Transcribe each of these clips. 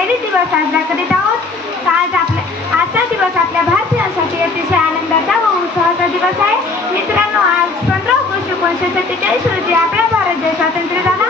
अंधेरी दिवस साजरा करीत आहोत. आज आपल्या आजचा दिवस आपल्या भारतीयांसाठी अतिशय आनंदाचा व उत्साहाचा दिवस आहे. मित्रांनो आज पंधरा ऑगस्ट एकोणीसशे सत्तेचाळीस रोजी आपला भारत देश स्वातंत्र्य झाला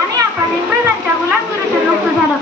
आणि आपण इंग्रजांच्या गुलामगिरीतून मुक्त झालो.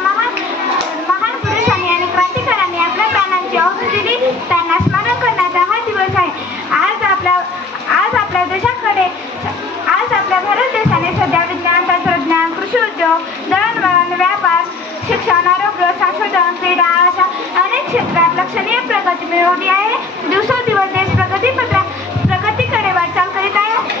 दळणवळण व्यापार शिक्षण आरोग्य संशोधन क्रीडा अशा अनेक क्षेत्रात लक्षणीय प्रगती मिळवली आहे. दिवसोदिवस देश प्रगतीपत्र प्रगतीकडे वाटचाल करीत आहे.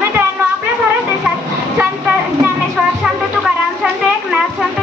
मित्रांनो आपल्या भारत देशात संत ज्ञानेश्वर संत तुकाराम संत एकनाथ संत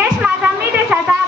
देश माझा मी देशाचा